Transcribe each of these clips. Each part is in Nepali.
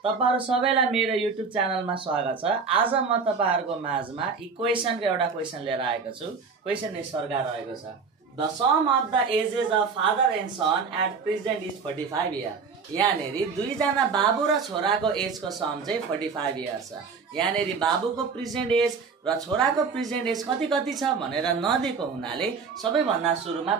तपाईँहरू सबैलाई मेरो युट्युब च्यानलमा स्वागत छ। आज म तपाईँहरूको माझमा इक्वेसनको एउटा क्वेसन लिएर आएको छु। क्वेसन यस प्रकार रहेको छ। The sum of the ages of father and son at present is forty five year यहाँनिर दुईजना बाबु र छोराको एजको सम चाहिँ फोर्टी फाइभ इयर छ। यहाँनिर बाबुको प्रेजेन्ट एज र छोराको प्रेजेन्ट एज कति कति छ भनेर नदिएको हुनाले सबैभन्दा सुरुमा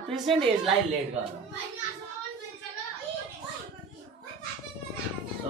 प्रेजेन्ट एजलाई लेट गरौँ।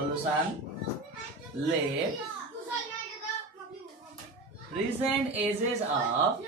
Solution let present ages of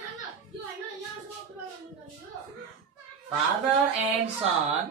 father and son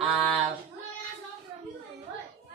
are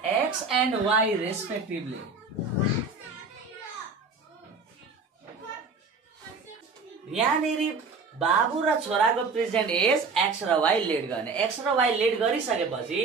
x and y respectively यहाँनिर बाबु र छोराको प्रेजेन्ट एज एक्स र वाइ लेट गर्ने एक्स र वाइ लेट गरिसकेपछि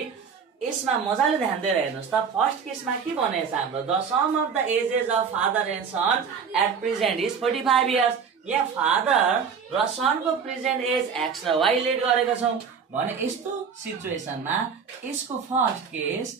यसमा मजाले ध्यान दिएर हेर्नुहोस् त फर्स्ट केसमा के भनेको हाम्रो the sum of the ages of father and son at present is forty five years यहाँ फादर र सनको प्रेजेन्ट एज एक्स र वाइ लेट गरेका छौँ। भने यस्तो सिचुएसनमा यसको first case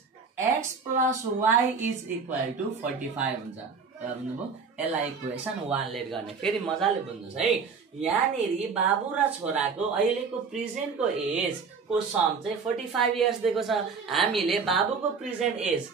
x plus y is equal to forty five हुन्छ। बुझ्नुभयो यसलाई इक्वेसन वान लेट गर्ने। फेरि मजाले बुझ्नुहोस् है। यहाँनिर बाबु र छोराको अहिलेको प्रेजेन्टको एज को सम चाहिँ फोर्टी फाइभ इयर्स दिएको छ। हामीले बाबुको प्रेजेन्ट एज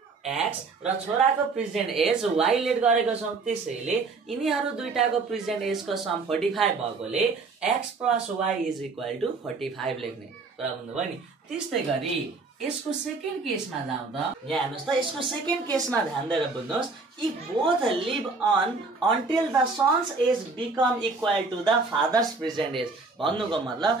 एक्स र छोराको प्रेजेन्ट एज वाइ लेट गरेको छौँ। त्यसैले यिनीहरू दुइटाको प्रेजेन्ट एजको सम फोर्टी फाइभ भएकोले x plus y is equal to forty five लेख्ने। कुरा बुझ्नुभयो नि। त्यस्तै गरी यसको सेकेन्ड केसमा जाउँ त यहाँ हेर्नुहोस् त यसको सेकेन्ड केसमा ध्यान दिएर बुझ्नुहोस् if both live on until the son's age become equal to the father's present age भन्नुको मतलब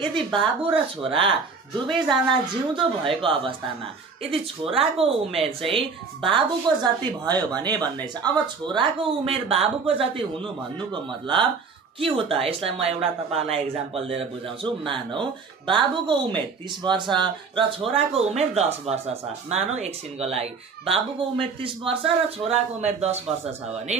यदि बाबु र छोरा दुवैजना जिउँदो भएको अवस्थामा यदि छोराको उमेर चाहिँ बाबुको जति भयो भने भन्दैछ। अब छोराको उमेर बाबुको जति हुनु भन्नुको मतलब के हो त? यसलाई म एउटा तपाईँलाई इक्जाम्पल दिएर बुझाउँछु। मानौ बाबुको उमेर तिस वर्ष र छोराको उमेर दस वर्ष छ। मानौ एकछिनको लागि। बाबुको उमेर तिस वर्ष र छोराको उमेर दस वर्ष छ भने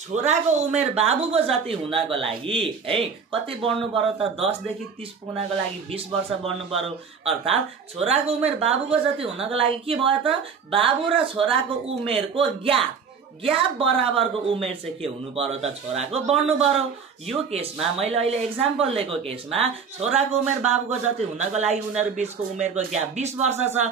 छोराको उमेर बाबुको जति हुनको लागि है? कति बढ्नु पर्यो त? दसदेखि तिस पुग्नको लागि बिस वर्ष बढ्नु पर्यो। अर्थात् छोराको उमेर बाबुको जति हुनको लागि के भयो त? बाबु र छोराको उमेरको ग्याप। ग्याप बराबरको उमेर चाहिँ के हुनु पर्यो त छोराको? बढ्नु पर्यो। यो केसमा मैले अहिले एक्जाम्पल दिएको केसमा छोराको उमेर बाबुको जति हुनको लागि उनीहरू बिचको उमेरको ग्याप बिस वर्ष छ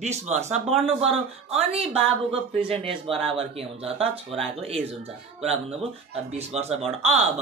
बिस वर्ष बढ्नु पर्यो। अनि बाबुको प्रेजेन्ट एज बराबर के हुन्छ त? छोराको एज हुन्छ। कुरा बुझ्नुभयो? बिस वर्ष बढ। अब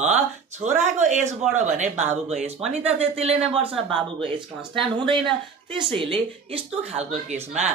छोराको एज बढ्यो भने बाबुको एज पनि त त्यतिले नै बढ्छ। बाबुको एज कन्सट्यान्ट हुँदैन। त्यसैले यस्तो खालको केसमा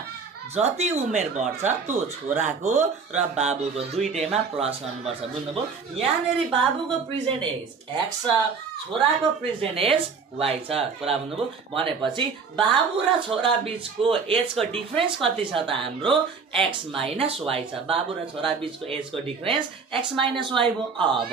जति उमेर बढ्छ त्यो छोराको र बाबुको दुइटैमा प्लस गर्नुपर्छ बुझ्नुभयो? यहाँनिर बाबुको प्रेजेन्ट एज एक्स छ छोराको प्रेजेन्ट एज वाइ छ। कुरा बुझ्नुभयो? भनेपछि बाबु र छोरा बिचको एजको डिफरेन्स कति छ त हाम्रो एक्स माइनस वाइ छ। बाबु र छोरा बिचको एजको डिफरेन्स एक्स माइनस वाइ भयो। अब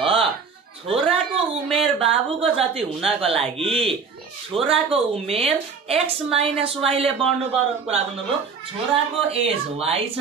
छोराको उमेर बाबुको जति हुनको लागि छोराको उमेर एक्स माइनस वाइले बढ्नु पर्यो। कुरा बुझ्नुभयो छोराको एज वाइ छ।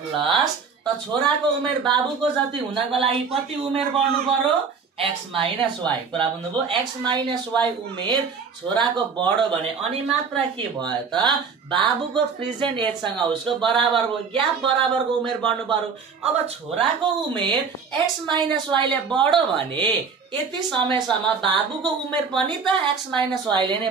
प्लस त छोराको उमेर बाबुको जति हुनको लागि कति उमेर बढ्नु पर्यो। एक्स माइनस वाइ कुरा बुझ्नुभयो एक्स माइनस वाइ उमेर छोराको बढो भने अनि मात्र के भयो त? बाबुको प्रेजेन्ट एजसँग उसको बराबर भयो ग्याप बराबरको उमेर बढ्नु पर्यो। अब छोराको उमेर एक्स माइनस वाइले बढो भने यति समयसम्म बाबुको उमेर पनि त एक्स माइनस वाइले नै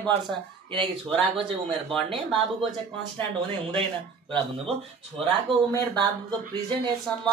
बढ्छ। किनकि छोराको चाहिँ उमेर बढ्ने बाबुको चाहिँ कन्सट्यान्ट हुने हुँदैन। कुरा बुझ्नुभयो? छोराको उमेर बाबुको प्रेजेन्ट एजसम्म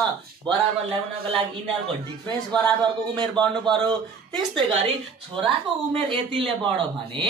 बराबर ल्याउनको लागि यिनीहरूको डिफ्रेन्स बराबरको उमेर बढ्नु पर्यो। त्यस्तै गरी छोराको उमेर यतिले बढ्यो भने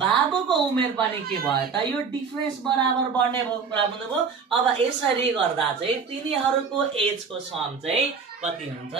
बाबुको उमेर पनि के भयो त? यो डिफ्रेन्स बराबर बढ्ने भयो। कुरा बुझ्नुभयो? अब यसरी गर्दा चाहिँ तिनीहरूको एजको सम चाहिँ कति हुन्छ?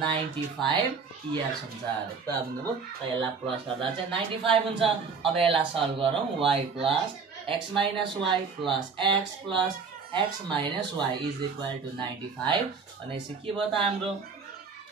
नाइन्टी फाइभ इयर्स हुन्छ अरे। कुरा बुझ्नुभयो त यसलाई प्लस गर्दा चाहिँ नाइन्टी फाइभ हुन्छ। अब यसलाई सल्भ गरौँ। Y plus x minus y plus x plus x minus y is equal to ninety five. भनेपछि के भयो त हाम्रो?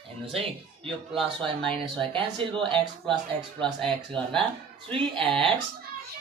हेर्नुहोस् है यो plus y minus y cancel भयो। X plus x plus x गर्दा three x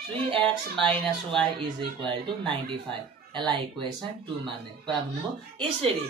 three x minus y is equal to ninety five. यसलाई इक्वेसन टू मान्ने। कुरा बुझ्नुभयो? यसरी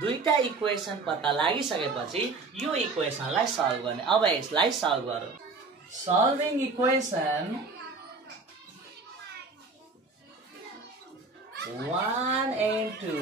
दुईटा इक्वेसन पत्ता लागिसकेपछि यो इक्वेसनलाई सल्भ गर्ने। अब यसलाई सल्भ गरौँ। Solving equation one and two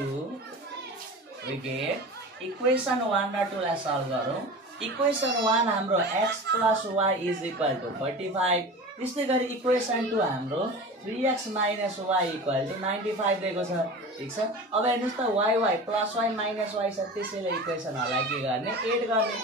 get equation one र टूलाई सल्भ गरौँ। इक्वेसन वान हाम्रो x plus y is equal to forty five त्यस्तै गरी इक्वेसन टू हाम्रो three x minus y equal to ninety five दिएको छ। ठिक छ? अब हेर्नुहोस् त y y plus y minus y छ त्यसैले इक्वेसनहरूलाई के गर्ने? एड गर्ने।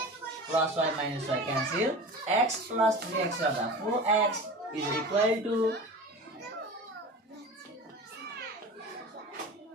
Plus y minus y cancel x plus three x गर्दा four x is equal to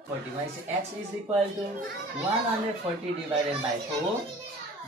forty y x is equal to one hundred forty divided by four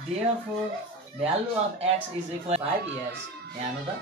therefore value of x is equal five years यहाँ त?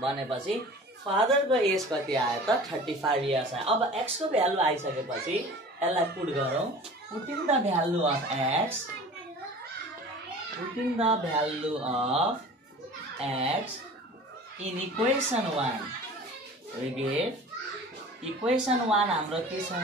भनेपछि फादरको एज कति आयो त थर्टी फाइभ इयर्स आयो। अब एक्सको भ्यालु आइसकेपछि यसलाई पुट गरौँ। Putting the value of x. Putting the value of x in equation one. get equation one हाम्रो के छ?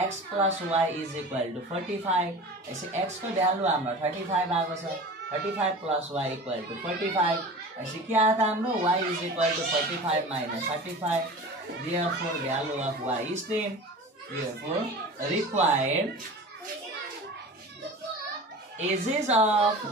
X plus y is equal to forty five. यसो एक्सको भ्यालु हाम्रो थर्टी फाइभ आएको छ। Thirty five plus y equal to forty five. यसो के आयो त हाम्रो y is equal to forty five minus thirty five therefore value of y is ten therefore required ages of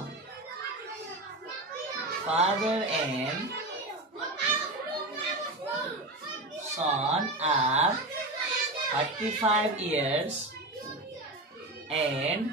father and son are 35 years and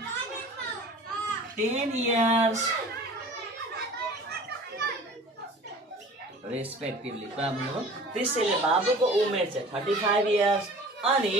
10 years. Respectively हो त्यसैले बाबुको उमेर चाहिँ थर्टी फाइभ इयर्स अनि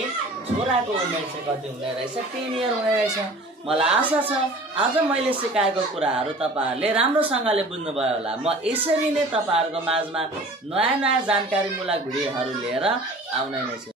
छोराको उमेर चाहिँ कति हुने रहेछ टेन इयर हुने रहेछ। मलाई आशा छ आज मैले सिकाएको कुराहरू तपाईँहरूले राम्रोसँगले बुझ्नुभयो होला। म यसरी नै तपाईँहरूको माझमा नयाँ नयाँ जानकारीमूलक भिडियोहरू लिएर आउने नै छु।